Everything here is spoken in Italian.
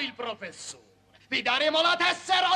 il professore. Vi daremo la tessera.